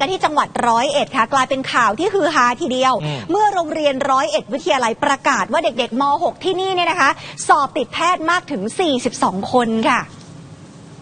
กันที่จังหวัดร้อยเอ็ดค่ะ กลายเป็นข่าวที่ฮือฮาทีเดียวอืมเมื่อโรงเรียนร้อยเอ็ดวิทยาลัยประกาศว่าเด็กๆม .6 ที่นี่เนี่ยนะคะ สอบติดแพทย์มากถึง 42 คนค่ะ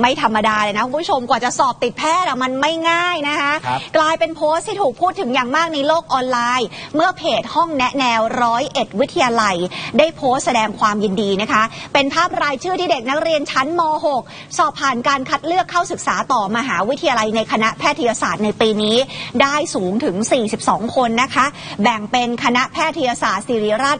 ไม่ธรรมดาเลยนะคุณผู้ชมกว่าจะสอบติดแพทย์อะมันไม่ง่ายนะคะครับกลายเป็นโพสต์ที่ถูกพูดถึงอย่างมากในโลกออนไลน์ เมื่อเพจห้องแนะแนวร้อยเอ็ดวิทยาลัย ได้โพสต์แสดงความยินดีนะคะ เป็นภาพรายชื่อที่เด็กนักเรียนชั้นม .6 สอบผ่านการคัดเลือกเข้าศึกษาต่อมหาวิทยาลัยในคณะแพทยศาสตร์ในปีนี้ ได้สูงถึง 42 คนนะคะ แบ่งเป็นคณะแพทยศาสตร์ศิริราช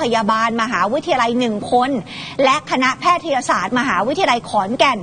พยาบาล มหาวิทยาลัย 1 คน และคณะแพทยศาสตร์ มหาวิทยาลัยขอนแก่น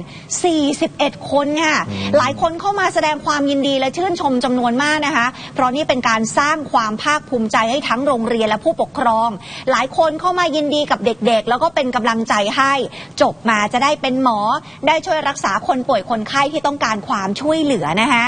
41 คนค่ะ หลายคนเข้ามาแสดงความยินดีและชื่นชมจำนวนมากนะคะ เพราะนี่เป็นการสร้างความภาคภูมิใจให้ทั้งโรงเรียนและผู้ปกครอง หลายคนเข้ามายินดีกับเด็กๆ แล้วก็เป็นกำลังใจให้ จบมาจะได้เป็นหมอ ได้ช่วยรักษาคนป่วยคนไข้ที่ต้องการความช่วยเหลือนะคะ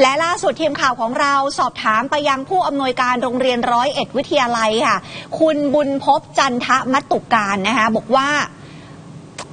และล่าสุดทีมข่าวของเราสอบถามไปยังผู้อำนวยการโรงเรียนร้อยเอ็ดวิทยาลัยค่ะ คุณบุญพบจันทะมัตตุการนะคะ บอกว่า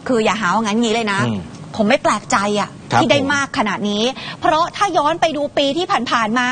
คืออย่าหาว่างั้นงี้เลยนะอืม ผมไม่แปลกใจอะครับที่ได้ผมมากขนาดนี้ เพราะถ้าย้อนไปดูปีที่ผ่านๆมา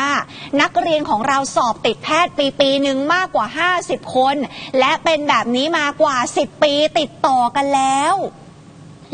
นักเรียนของเราสอบติดแพทย์ปีปีหนึ่งมากกว่า 50 คน และเป็นแบบนี้มากว่า 10 ปีติดต่อกันแล้ว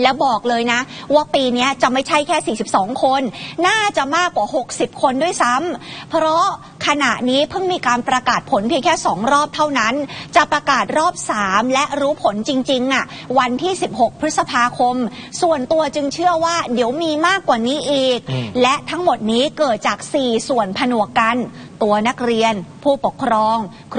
แล้วบอกเลยนะ ว่าปีเนี้ยจะไม่ใช่แค่ 42 คน น่าจะมากกว่า 60 คนด้วยซ้ำเพราะขณะนี้เพิ่งมีการประกาศผลเพียงแค่ 2 รอบเท่านั้น จะประกาศรอบ 3 และรู้ผลจริงๆอะวันที่ 16 พฤษภาคม ส่วนตัวจึงเชื่อว่าเดี๋ยวมีมากกว่านี้อีกอืมและทั้งหมดนี้เกิดจาก 4 ส่วนผนวกกัน ตัวนักเรียน ผู้ปกครอง ค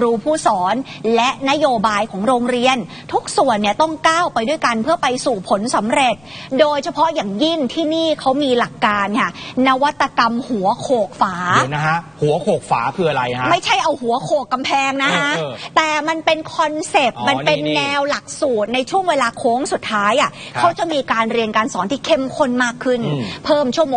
รูผู้สอน และนโยบายของโรงเรียน ทุกส่วนเนี่ยต้องก้าวไปด้วยกันเพื่อไปสู่ผลสำเร็จ โดยเฉพาะอย่างยิ่งที่นี่เขามีหลักการค่ะนวัตกรรมหัวโขกฝาเดี๋ยวนะฮะหัวโขกฝาคืออะไรฮะไม่ใช่เอาหัวโขกกำแพงนะฮะเออเออแต่มันเป็นคอนเซปต์อ๋อมันเป็นนี่ๆแนวหลักสูตรในช่วงเวลาโค้งสุดท้ายอะครับเขาจะมีการเรียนการสอนที่เข้มข้นมากขึ้นอืมเพิ่มชั่วโม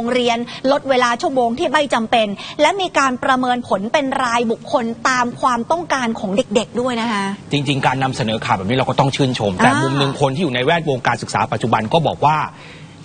งเรียน ลดเวลาชั่วโมงที่ไม่จำเป็น และมีการประเมินผลเป็นรายบุคคลตามความต้องการของเด็กๆด้วยนะคะจริง ๆ การนำเสนอข่าวแบบนี้เราก็ต้องชื่นชม แต่อ่ามุมุมหนึ่งคนที่อยู่ในแวดวงการศึกษาปัจจุบันก็บอกว่า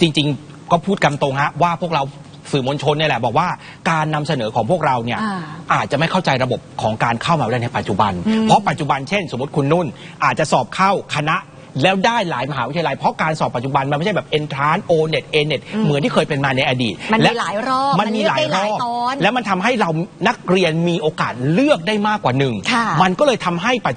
จริง ๆ ก็พูดกันตรงฮะว่าพวกเราสื่อมวลชนเนี่ยแหละบอกว่าการนำเสนอของพวกเราเนี่ยอ่าอาจจะไม่เข้าใจระบบของการเข้ามหาวิทยาลัยในปัจจุบันอืมเพราะปัจจุบันเช่น สมมติคุณนุ่น อาจจะสอบเข้าคณะแล้วได้หลายมหาวิทยาลัย เพราะการสอบปัจจุบันมันไม่ใช่แบบ entrance o net a net อืมเหมือนที่เคยเป็นมาในอดีต มันมีและหลายรอบ มันมีหลายมันเลือกได้หลายรอบตอนแล้วมันทำให้เรานักเรียนมีโอกาสเลือกได้มากกว่าหนึ่งค่ะมันก็เลยทำให้ปัจ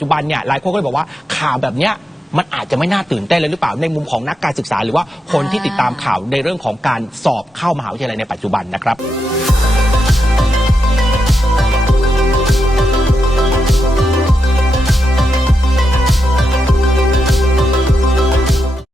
จุบันเนี่ยหลายคนก็เลยบอกว่าข่าวแบบเนี้ย มันอาจจะไม่น่าตื่นเต้นเลยหรือเปล่าในมุมของนักการศึกษา หรือว่าคนที่ติดตามข่าวในเรื่องของการสอบเข้ามหาวิทยาลัยในปัจจุบันนะครับ